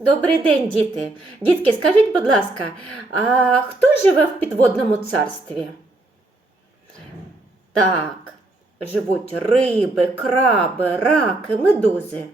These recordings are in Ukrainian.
Добрий день, діти. Дітки, скажіть, будь ласка, а хто живе в підводному царстві? Так, живуть риби, краби, раки, медузи.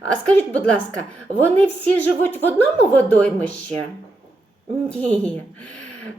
А скажіть, будь ласка, вони всі живуть в одному водоймищі? Ні.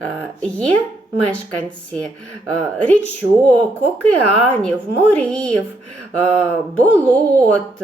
Е, Є мешканці е, річок, океанів, морів, е, болот,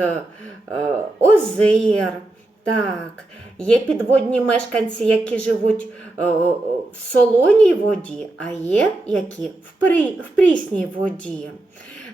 озер. Так, є підводні мешканці, які живуть е, в солоній воді, а є які в прісній воді.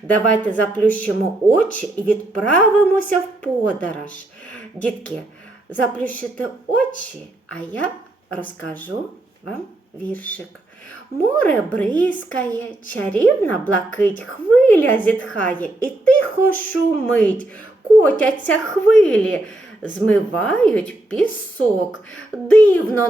Давайте заплющимо очі і відправимося в подорож. Дітки, заплющите очі, а я розкажу вам віршик. Море бризкає, чарівна блакить, хвиля зітхає і тихо шумить, котяться хвилі, змивають пісок, дивно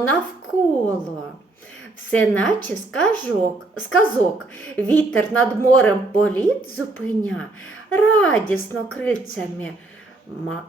навколо. Все наче скажок, сказок, вітер над морем політ зупиня, радісно крильцями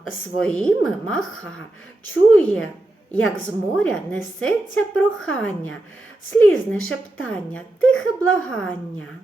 своїми маха, чує, як з моря несеться прохання, слізне шептання, тихе благання.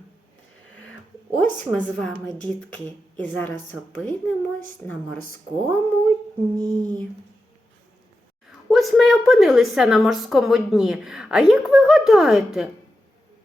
Ось ми з вами, дітки, і зараз опинимось на морському дні. Ось ми й опинилися на морському дні. А як ви гадаєте,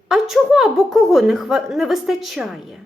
а чого або кого не, хва... не вистачає?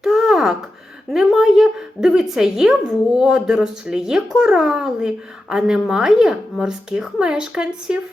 Так, немає, дивіться, є водорослі, є корали, а немає морських мешканців.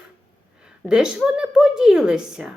Де ж вони поділися?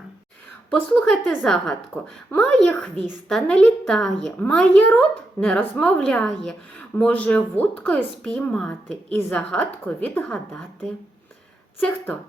Послухайте загадку. Має хвіст та не літає, має рот не розмовляє, може вудкою спіймати і загадку відгадати. Це хто?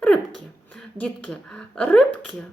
Рибки. Дітки, рибки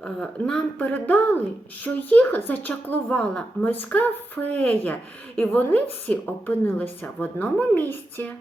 е, нам передали, що їх зачаклувала морська фея, і вони всі опинилися в одному місці.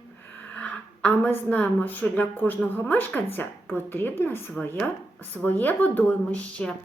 А ми знаємо, що для кожного мешканця потрібне своє, своє водоймище.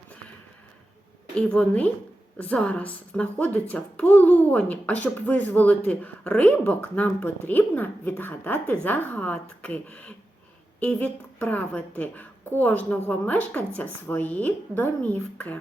І вони зараз знаходяться в полоні. А щоб визволити рибок, нам потрібно відгадати загадки і відправити кожного мешканця свої домівки.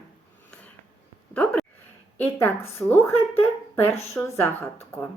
Добре? І так, слухайте першу загадку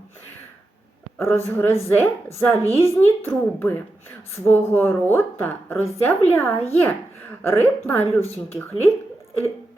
розгризе залізні труби, свого рота роззявляє, риб малюсіньких лі...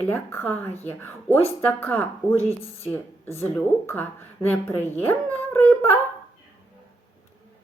лякає. Ось така у річці злюка, неприємна риба.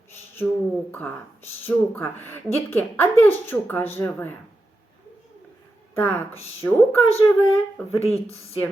Щука, щука. Дітки, а де щука живе? Так, щука живе в річці.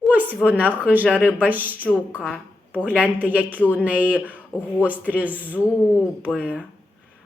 Ось вона хижа риба щука. Погляньте, які у неї гострі зуби.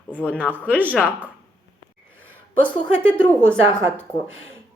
Вона хижак. Послухайте другу загадку.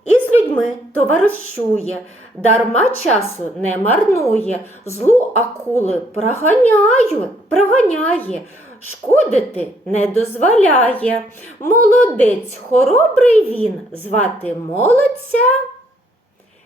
Із людьми товаришує, дарма часу не марнує, злу акули проганяє, проганяє, шкодити не дозволяє. Молодець хоробрий він, звати молодця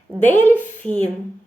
Дельфін.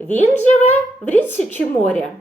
Він живе в річці чи моря?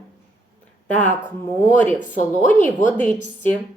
Так, морі, в солоній водичці.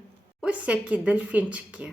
Ось які дельфінчики.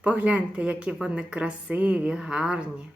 Погляньте, які вони красиві, гарні,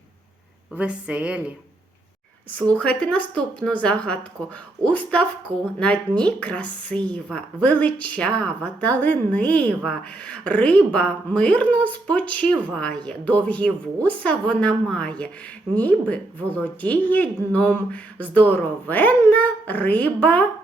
веселі. Слухайте наступну загадку. У ставку на дні красива, величава та ленива. Риба мирно спочиває, довгі вуса вона має, ніби володіє дном. Здоровенна риба.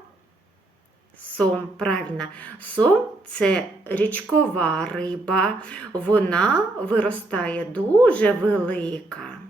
Сом, правильно. Сом це річкова риба. Вона виростає дуже велика.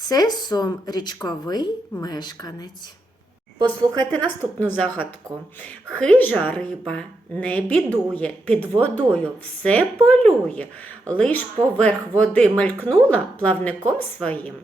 Це сом річковий мешканець. Послухайте наступну загадку. Хижа риба не бідує, під водою все полює, лиш поверх води мелькнула плавником своїм.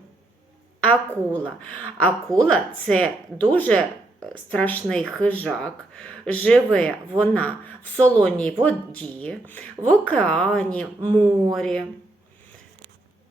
Акула. Акула це дуже страшний хижак. Живе вона в солоній воді, в океані, морі.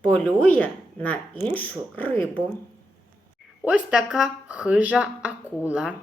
Полює на іншу рибу. Ось така хижа акула.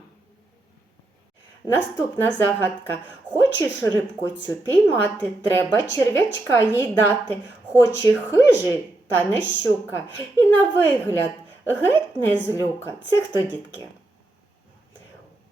Наступна загадка. Хочеш рибку цю піймати, треба черв'ячка їй дати. Хоче хижий, та не щука. І на вигляд геть не злюка. Це хто, дітки?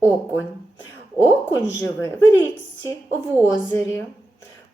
Окунь. Окунь живе в річці, в озері.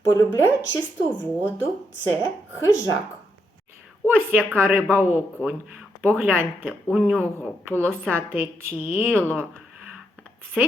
Полюбляє чисту воду, це хижак. Ось яка риба окунь. Погляньте, у нього полосате тіло, все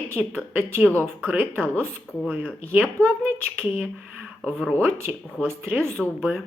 тіло вкрите лоскою, є плавнички, в роті гострі зуби.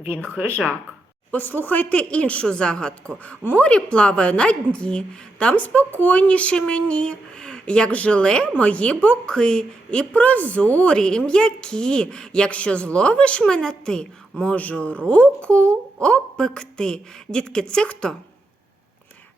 Він хижак. Послухайте іншу загадку. Море плаває на дні, там спокійніше мені, як жиле мої боки, і прозорі, і м'які. Якщо зловиш мене ти, можу руку опекти. Дітки, це хто?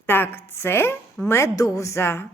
Так, це медуза.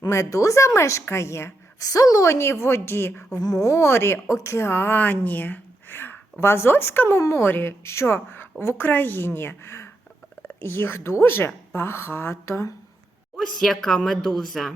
Медуза мешкає в солоній воді, в морі, океані. В Азовському морі, що в Україні, їх дуже багато. Ось яка медуза.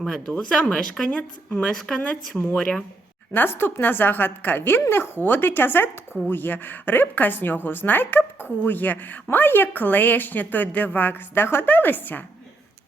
Медуза мешканець, мешканець моря. Наступна загадка. Він не ходить, а заткує. Рибка з нього знай капкує. Має клешня той дивак. Здогадалися?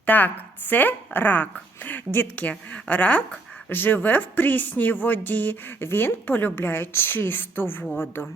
Так, це рак. Дітки, рак живе в прісній воді. Він полюбляє чисту воду.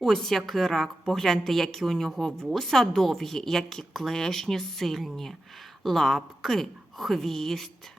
Ось який рак. Погляньте, які у нього вуса довгі, які клешні сильні, лапки, хвіст.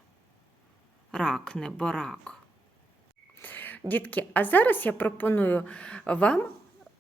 Рак не борак. Дітки, а зараз я пропоную вам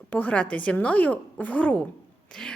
пограти зі мною в гру.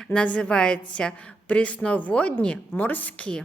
Називається Прісноводні морські.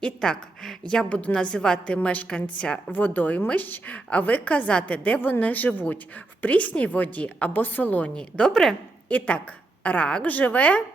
І так, я буду називати мешканця водоймищ, а ви казати, де вони живуть в прісній воді або солоній. Добре? І так, рак живе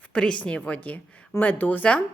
в прісній воді, медуза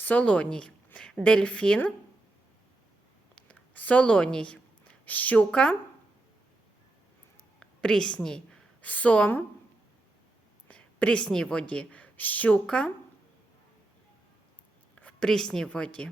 солоній, дельфін. Солоній, щука. Прісній, сом. Прісній воді, щука. В прісній воді.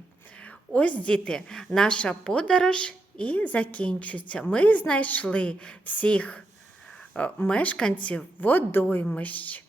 Ось, діти, наша подорож і закінчується. Ми знайшли всіх е, мешканців водоймищ.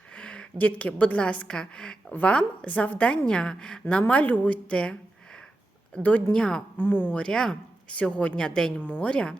Дітки, будь ласка, вам завдання намалюйте до Дня моря, сьогодні День моря,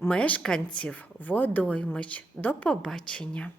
мешканців водоймич. До побачення!